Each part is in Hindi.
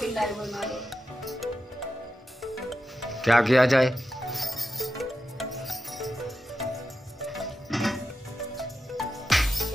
बिल्ला है वो क्या किया जाए?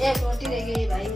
एक रोटी रह गई भाई।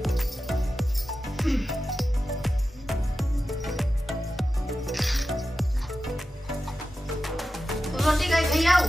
रोटी खाई खाई आओ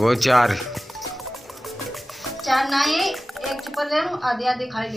वो चार। चार ना एक ले लूँ आधी आधी खाई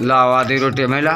लाओ आधी रोटी में ला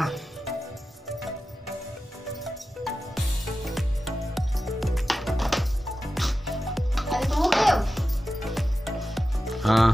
हो?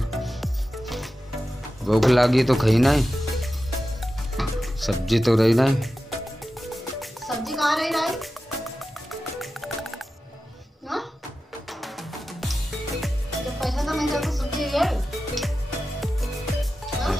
भूख लगी तो खाई नहीं। सब्ज़ी तो रही नहीं। सब्ज़ी कहाँ रही रही हाँ? पैसा था मैंने तेरे को सब्ज़ी ले आई। हाँ?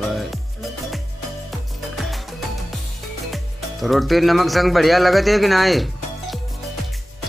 भाई तो रोटी नमक संग बढ़िया लगत है कि नहीं?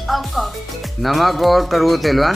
अब का? नमक और करू तेल वा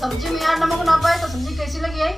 सब्ज़ी में यार नमक ना पाए तो सब्ज़ी कैसी लगी है?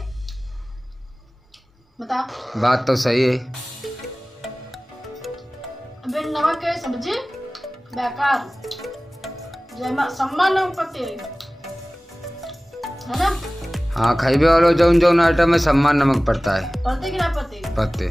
बता। बात तो सही है। बिन नमक के सब्ज़ी? बेकार। जयमा सम्मान नमक है ना? हाँ खाइबे वालो जौन जौन आइटम में सम्मान नमक पड़ता है। पड़ते कि ना पत्ते? पत्ते।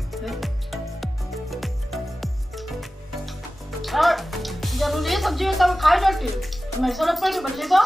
और ज़रूरी है सब्ज़ी में सब खाई रोटी मेरे से के बच्चे को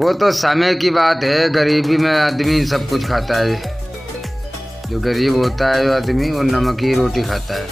वो तो समय की बात है गरीबी में आदमी सब कुछ खाता है। जो गरीब होता है वो आदमी वो नमक ही रोटी खाता है।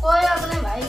कोई अपने भाई।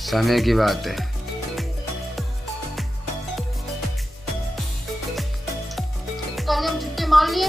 समय की बात है। कल हम छुट्टी मार लिए।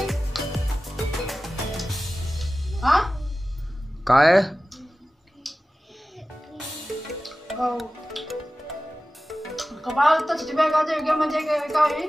हाँ? का है? कपाल तो मज़े के ही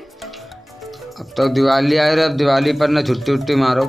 अब तो दिवाली आ रही है अब दिवाली पर ना छुट्टी उट्टी मारो।